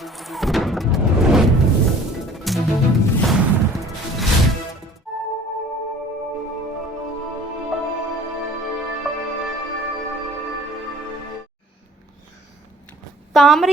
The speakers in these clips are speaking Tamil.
தாமரை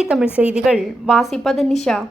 தமிழ் செய்திகள் வாசிப்பது நிஷா.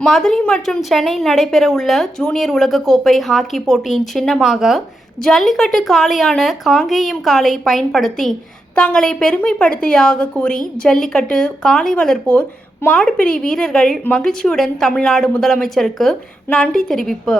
மதுரை மற்றும் சென்னையில் நடைபெற உள்ள ஜூனியர் உலகக்கோப்பை ஹாக்கி போட்டியின் சின்னமாக ஜல்லிக்கட்டு காளையான காங்கேயம் காளை பயன்படுத்தி தங்களை பெருமைப்படுத்தியாக கூறி ஜல்லிக்கட்டு காளை வளர்ப்போர் மாடுபிடி வீரர்கள் மகிழ்ச்சியுடன் தமிழ்நாடு முதலமைச்சருக்கு நன்றி தெரிவிப்பு.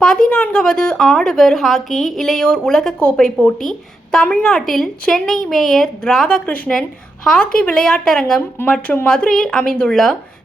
பதினான்காவது ஆடவர் ஹாக்கி இளையோர் உலகக்கோப்பை போட்டி தமிழ்நாட்டில் சென்னை மேயர் ராதாகிருஷ்ணன் ஹாக்கி விளையாட்டரங்கம் மற்றும் மதுரையில் அமைந்துள்ள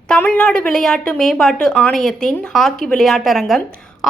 தமிழ்நாடு விளையாட்டு மேம்பாட்டு ஆணையத்தின் ஹாக்கி விளையாட்டரங்கம்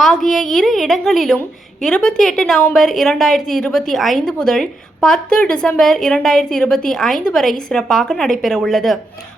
ஆகிய இரு இடங்களிலும் இருபத்தி எட்டு நவம்பர் இரண்டாயிரத்தி இருபத்தி ஐந்து முதல் பத்து டிசம்பர் இரண்டாயிரத்தி இருபத்தி ஐந்து வரை சிறப்பாக நடைபெற உள்ளது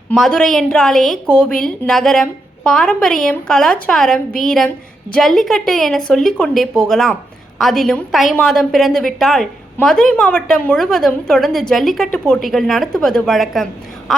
மதுரை என்றாலே கோவில் நகரம் பாரம்பரியம் கலாச்சாரம் வீரம் ஜல்லிக்கட்டு என சொல்லிக்கொண்டே போகலாம். அதிலும் தை மாதம் பிறந்துவிட்டால் மதுரை மாவட்டம் முழுவதும் தொடர்ந்து ஜல்லிக்கட்டு போட்டிகள் நடத்துவது வழக்கம்.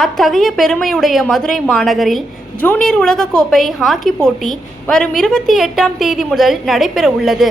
அத்தகைய பெருமையுடைய மதுரை மாநகரில் ஜூனியர் உலகக்கோப்பை ஹாக்கி போட்டி வரும் இருபத்தி எட்டாம் தேதி முதல் நடைபெற உள்ளது.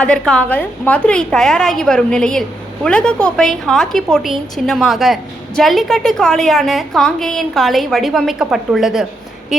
அதற்காக மதுரை தயாராகி வரும் நிலையில் உலகக்கோப்பை ஹாக்கி போட்டியின் சின்னமாக ஜல்லிக்கட்டு காளையான காங்கேயன் காளை வடிவமைக்கப்பட்டுள்ளது.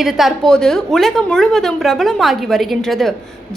இது தற்போது உலகம் முழுவதும் பிரபலமாகி வருகின்றது.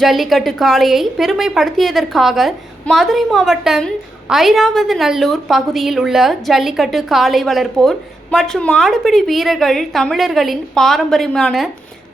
ஜல்லிக்கட்டு காளையை பெருமைப்படுத்தியதற்காக மதுரை மாவட்டம் ஐராவது நல்லூர் பகுதியில் உள்ள ஜல்லிக்கட்டு காளை வளர்ப்போர் மற்றும் மாடுபிடி வீரர்கள் தமிழர்களின் பாரம்பரியமான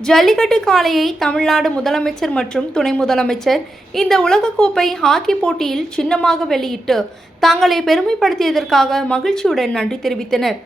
ஜல்லிக்கட்டு காளையை தமிழ்நாடு முதலமைச்சர் மற்றும் துணை முதலமைச்சர் இந்த உலகக்கோப்பை ஹாக்கி போட்டியில் சின்னமாக வெளியிட்டு தங்களை பெருமைப்படுத்தியதற்காக மகிழ்ச்சியுடன் நன்றி தெரிவித்தனர்.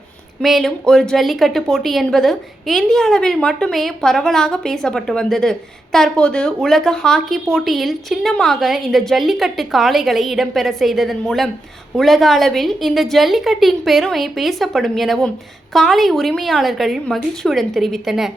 மேலும் ஒரு ஜல்லிக்கட்டு போட்டி என்பது இந்திய அளவில் மட்டுமே பரவலாக பேசப்பட்டு வந்தது. தற்போது உலக ஹாக்கி போட்டியில் சின்னமாக இந்த ஜல்லிக்கட்டு காளைகளை இடம்பெற செய்ததன் மூலம் உலக அளவில் இந்த ஜல்லிக்கட்டின் பெருமை பேசப்படும் எனவும் காளை உரிமையாளர்கள் மகிழ்ச்சியுடன் தெரிவித்தனர்.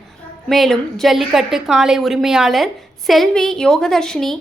மேலும் ஜல்லிக்கட்டு காளை உரிமையாளர் செல்வி யோகதர்ஷினி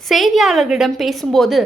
செய்தியாளர்களிடம் பேசும்போது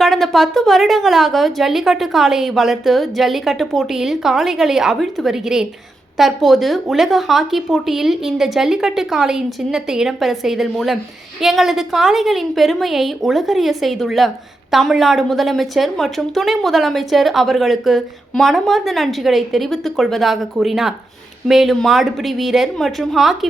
கடந்த பத்து வருடங்களாக ஜல்லிக்கட்டு காளையை வளர்த்து ஜல்லிக்கட்டு போட்டியில் காளைகளை அவிழ்த்து வருகிறேன். தற்போது உலக ஹாக்கி போட்டியில் இந்த ஜல்லிக்கட்டு காளையின் சின்னத்தை இடம்பெற செய்தல் மூலம் எங்களது காளைகளின் பெருமையை உலகறிய செய்துள்ள தமிழ்நாடு முதலமைச்சர் மற்றும் துணை முதலமைச்சர் அவர்களுக்கு மனமார்ந்த நன்றிகளை தெரிவித்துக் கொள்வதாக கூறினார். மேலும் மாடுபிடி வீரர் மற்றும் ஹாக்கி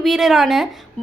வீரரான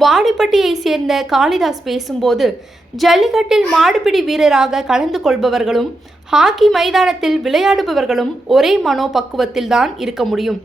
வாடிப்பட்டியை சேர்ந்த காளிதாஸ் பேசும்போது ஜல்லிக்கட்டில் மாடுபிடி வீரராக கலந்து கொள்பவர்களும் ஹாக்கி மைதானத்தில் விளையாடுபவர்களும் ஒரே மனோபக்குவத்தில் தான் இருக்க முடியும்.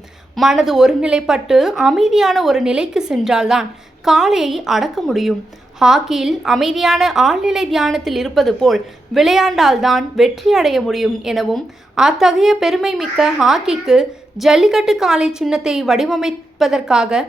மனது ஒருநிலைப்பட்டு அமைதியான ஒரு நிலைக்கு சென்றால்தான் காளையை அடக்க முடியும். ஹாக்கியில் அமைதியான ஆழ்நிலை தியானத்தில் இருப்பது போல் விளையாண்டால்தான் வெற்றி அடைய முடியும் எனவும் அத்தகைய பெருமை மிக்க ஹாக்கிக்கு ஜல்லிக்கட்டு காளை சின்னத்தை வடிவமைப்பதற்காக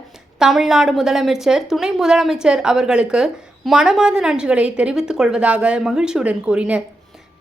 தமிழ்நாடு முதலமைச்சர் துணை முதலமைச்சர் அவர்களுக்கு மனமார்ந்த நன்றிகளை தெரிவித்துக் கொள்வதாக மகிழ்ச்சியுடன் கூறினர்.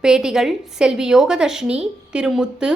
பேட்டிகள் செல்வி யோகதர்ஷினி திரு முத்து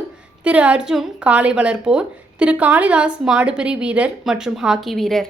திரு அர்ஜுன் காளை வளர்ப்போர் திரு காளிதாஸ் மாடுபிரி வீரர் மற்றும் ஹாக்கி வீரர்.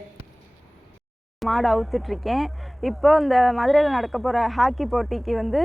மாடு அவுத்துட்ருக்கேன். இப்போ இந்த மதுரையில் நடக்க போகிற ஹாக்கி போட்டிக்கு வந்து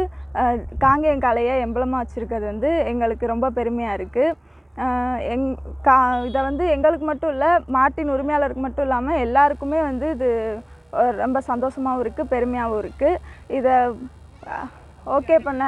காங்கேயம் காளையை எம்பளமாக வச்சுருக்கிறது வந்து எங்களுக்கு ரொம்ப பெருமையாக இருக்குது எங் கா இதை வந்து எங்களுக்கு மட்டும் இல்லை மாட்டின் உரிமையாளருக்கு மட்டும் இல்லாமல் எல்லாருக்குமே வந்து இது ரொம்ப சந்தோஷமாகவும் இருக்குது பெருமையாகவும் இருக்குது இதை ஓகே பண்ண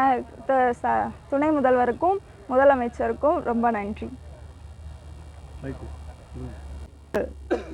த- ச- துணை முதல்வருக்கும் முதலமைச்சருக்கும் ரொம்ப நன்றி.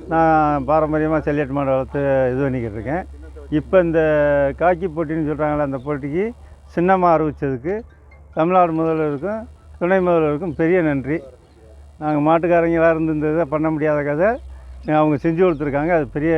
நான் பாரம்பரியமாக செல்லியட் மாடு வளர்த்து இது பண்ணிக்கிட்டு இருக்கேன் இப்போ இந்த காக்கி போட்டின்னு சொல்கிறாங்களே அந்த போட்டிக்கு சின்னமாக அறிவித்ததுக்கு தமிழ்நாடு முதல்வருக்கும் துணை முதல்வருக்கும் பெரிய நன்றி. நாங்கள் மாட்டுக்காரங்களாக இருந்து இந்த இதை பண்ண முடியாத கதை. அவங்க செஞ்சு கொடுத்துருக்காங்க அது பெரிய